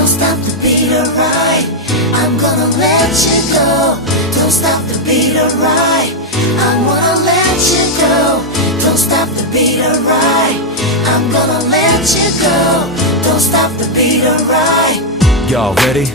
Don't stop the beat alright. I'm gonna let you go. Don't stop the beat alright. I wanna let you go. Don't stop the beat alright. I'm gonna let you go. Don't stop the beat alright. Y'all ready?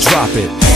Drop it.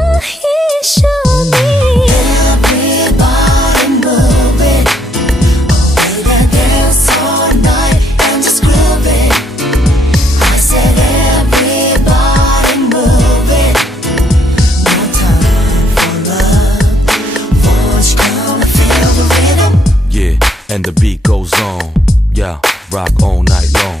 rock all night long.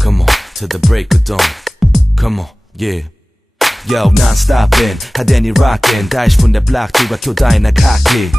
Come on, to the break of dawn. Come on, yeah. Yo, non-stopping, 하대니 rockin' 다시 분대 block 뒤가 교다이나 각기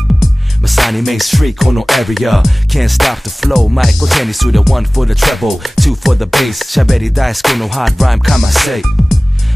마산이 main street 코너 area Can't stop the flow 마이크 테니 수다 one for the treble Two for the bass 샤베리 다이스 코너 hot rhyme come I say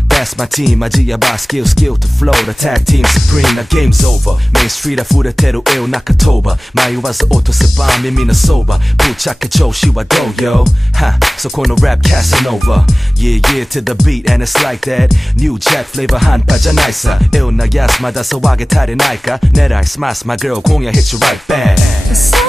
That's my team, 맞이야봐 skill skill to flow The tag team supreme, now game's over Main street 아프레테로 에오 나카토바 마이 와서 오토스바 미미나 소바 부착해 조시와 도 yo Ha, so corner rap Casanova Yeah yeah to the beat and it's like that New jack flavor 한 빠져나있어 에오 나 야스마다 소화게 탈이 나이까 내라 스마스 my girl 공약 hit you right back